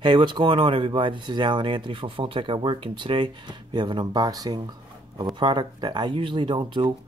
Hey, what's going on everybody? This is Alan Anthony from Phone Tech at Work and today we have an unboxing of a product that I usually don't do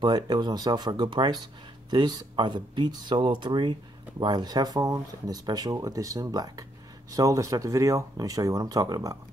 but it was on sale for a good price. These are the Beats Solo 3 wireless headphones in the special edition black. So let's start the video. Let me show you what I'm talking about.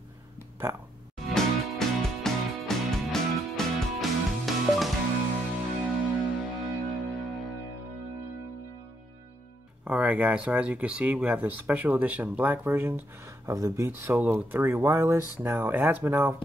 Alright guys, so as you can see we have the special edition black versions of the Beats Solo 3 wireless. Now it has been out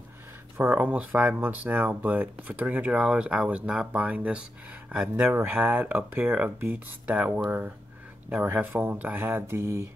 for almost five months now, but for $300 I was not buying this. I've never had a pair of Beats that were that were headphones. I had the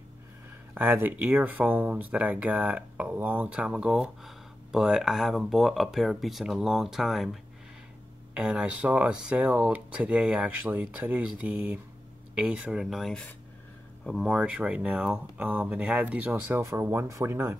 I had the earphones that I got a long time ago, but I haven't bought a pair of Beats in a long time. And I saw a sale today actually. Today's the 8th or the 9th of March right now. Um, and they had these on sale for 149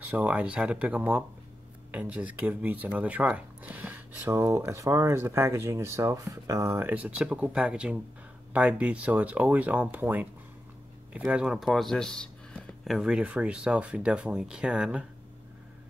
So I just had to pick them up and just give Beats another try. So as far as the packaging itself, uh, it's a typical packaging by Beats, so it's always on point. If you guys want to pause this and read it for yourself, you definitely can.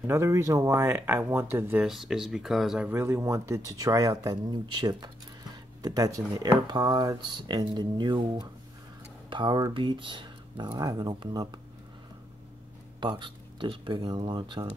Another reason why I wanted this is because I really wanted to try out that new chip that's in the AirPods and the new Powerbeats. Now I haven't opened up box this big in a long time.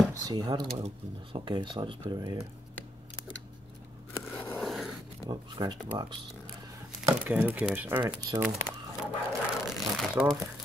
Let's see, how do I open this? Okay, so I'll just put it right here. Oh, scratch the box. Okay, who cares? Alright, so pop this off.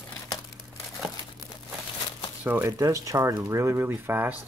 So it does charge really, really fast.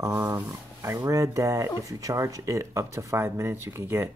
Um, I read that if you charge it up to five minutes, you can get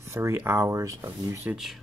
three hours of usage.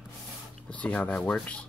Let's see how that works.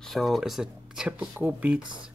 So it's a typical Beats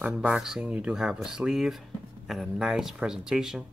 unboxing. You do have a sleeve and a nice presentation.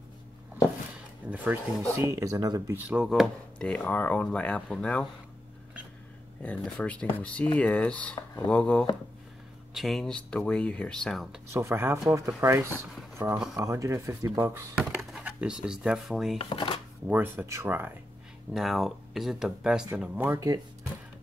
And the first thing you see is another Beats logo. They are owned by Apple now. And the first thing we see is a logo change the way you hear sound. So for half off the price, for 150 bucks, this is definitely worth a try. Now, is it the best in the market?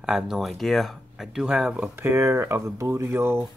I have no idea. I do have a pair of the Bluetooth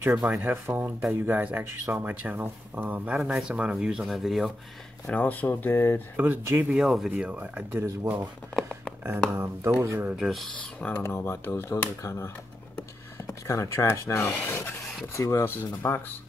turbine headphones that you guys actually saw on my channel. Um, I had a nice amount of views on that video. And I also did, it was a JBL video I, I did as well. And um, those are just, I don't know about those. Those are kind of, it's kind of trash now. Let's see what else is in the box.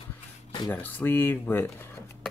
We got a sleeve with,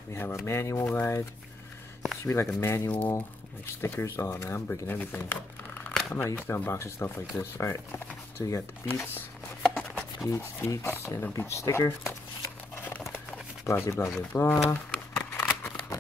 we have our manual guide. It should be like a manual, like stickers. Oh man, I'm breaking everything. I'm not used to unboxing stuff like this. Alright, so you got the Beats, Beats, Beats, and a Beats sticker. Blah, blah, blah, blah.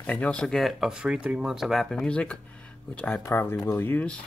And you also get a free three months of Apple Music, which I probably will use.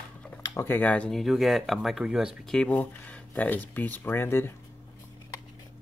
Okay, guys, and you do get a micro USB cable that is Beats branded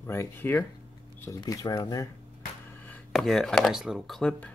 right here. So the Beats right on there. You get a nice little clip.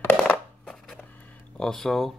Also,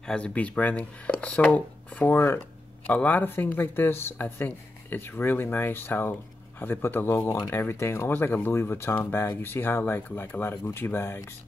has the Beats branding. So for a lot of things like this, I think it's really nice how how they put the logo on everything, almost like a Louis Vuitton bag. You see how like like a lot of Gucci bags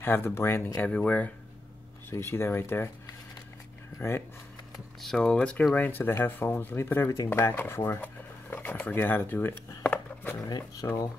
have the branding everywhere. So you see that right there. All right. So let's get right into the headphones. Let me put everything back before I forget how to do it. All right. So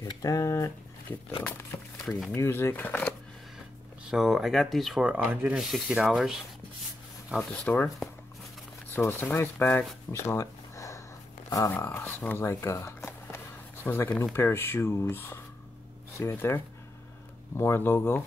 get that. Get the free music. So I got these for $160 out the store. So it's a nice bag. Let me smell it. Ah, smells like a smells like a new pair of shoes. See right there? More logo.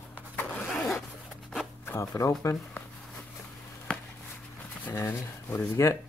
Pop it open. And what does it get?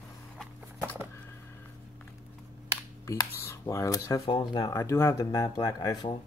Beats wireless headphones. Now I do have the matte black iPhone,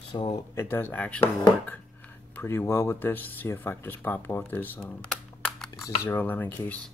so it does actually work pretty well with this. See if I can just pop off this um, this is ZeroLemon case.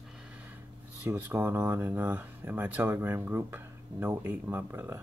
See what's going on in uh in my Telegram group. No eight, my brother.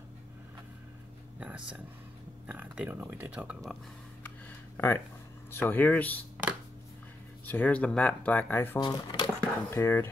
Nah, son. Nah, they don't know what they're talking about. All right, so here's so here's the matte black iPhone compared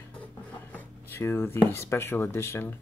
to the special edition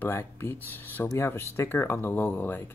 black Beats. So we have a sticker on the logo. Like,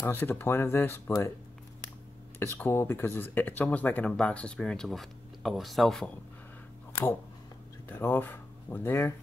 I don't see the point of this, but it's cool because it's, it's almost like an unboxing experience of a, of a cell phone. Boom. Take that off. One there.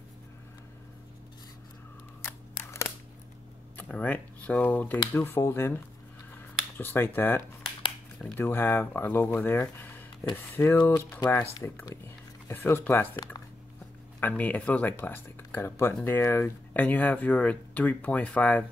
Alright, so they do fold in just like that. We do have our logo there. It feels plastically. It feels plastic. I mean, it feels like plastic. Got a button there, and you have your 3.5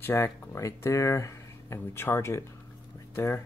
jack right there, and we charge it right there.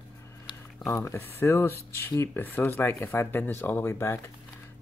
Um, it feels cheap. It feels like if I bend this all the way back,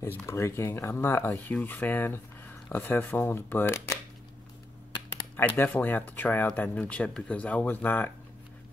it's breaking. I'm not a huge fan of headphones, but I definitely have to try out that new chip because I was not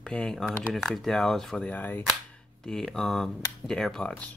paying $150 for the i the um the AirPods.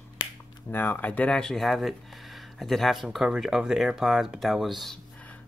Now I did actually have it. I did have some coverage of the AirPods, but that was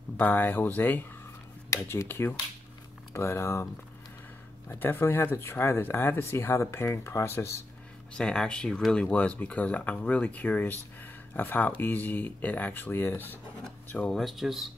by Jose, by JQ. But um, I definitely had to try this. I had to see how the pairing process saying actually really was because I'm really curious of how easy it actually is. So let's just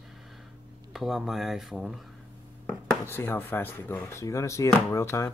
pull out my iPhone. Let's see how fast it goes. So you're gonna see it in real time.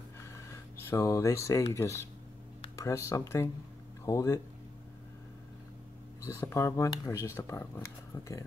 So they say you just press something, hold it. Is this the power button or is this the power button? Okay.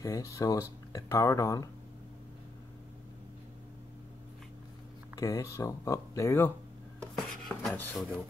Okay, so it's powered on. Okay, so, oh, there you go. That's so dope.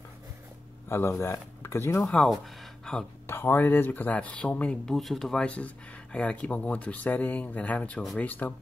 I love that. Because you know how how hard it is because I have so many Bluetooth devices. I gotta keep on going through settings and having to erase them.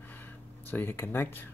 So you hit connect.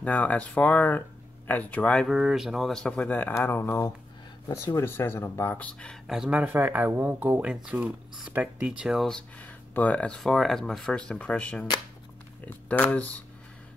Now, as far as drivers and all that stuff like that, I don't know. Let's see what it says in the box. As a matter of fact, I won't go into spec details, but as far as my first impression, it does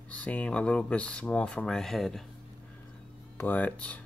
seem a little bit small for my head. But,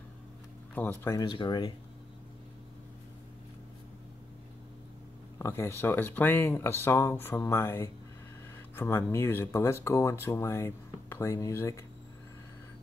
hold on, let's play music already. Okay, so it's playing a song from my from my music, but let's go into my play music.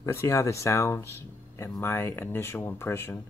Let's see how this sounds and my initial impression.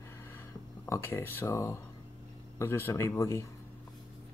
Okay, so let's do some A Boogie.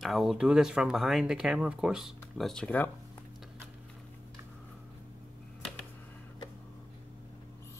I will do this from behind the camera, of course. Let's check it out.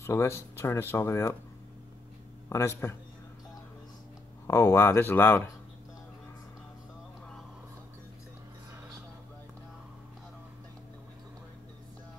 So let's turn this all the way up. On this. Oh wow, this is loud.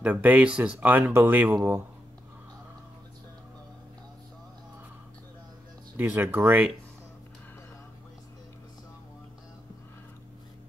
The bass is unbelievable. These are great.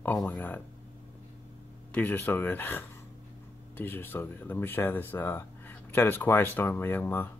Oh my god. These are so good. These are so good. Let me try this uh try this quiet storm my Young M.A.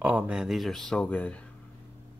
Oh man, these are so good.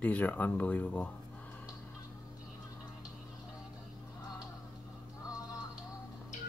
These are unbelievable.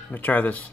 Let me try this.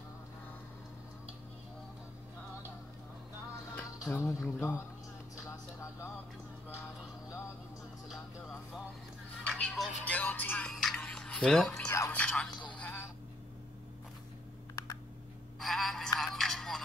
Hear that?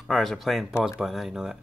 Alright, so playing pause button, I didn't know that.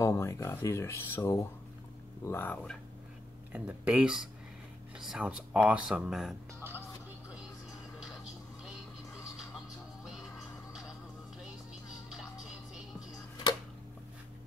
Oh my god, these are so loud. And the bass sounds awesome, man.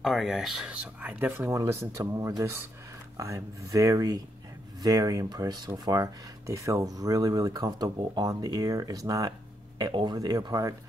Alright guys, so I definitely want to listen to more of this. I'm very, very impressed so far. They feel really, really comfortable on the ear. It's not an over-the-ear product,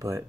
but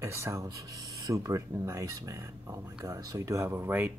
it sounds super nice, man. Oh my god. So you do have a right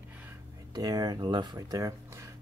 right there and the left right there.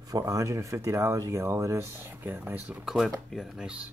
For $150, you get all of this. You get a nice little clip. You got a nice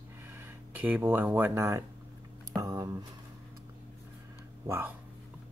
cable and whatnot. Um, wow.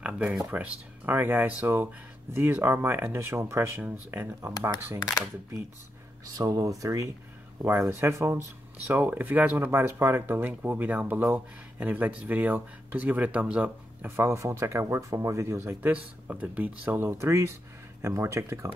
I'm very impressed. Alright guys, so these are my initial impressions and unboxing of the Beats Solo 3 wireless headphones. So if you guys want to buy this product, the link will be down below. And if you like this video, please give it a thumbs up and follow Phone Tech at Work for more videos like this of the Beats Solo 3s and more check to come.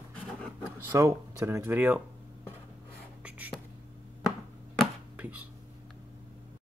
So, to the next video.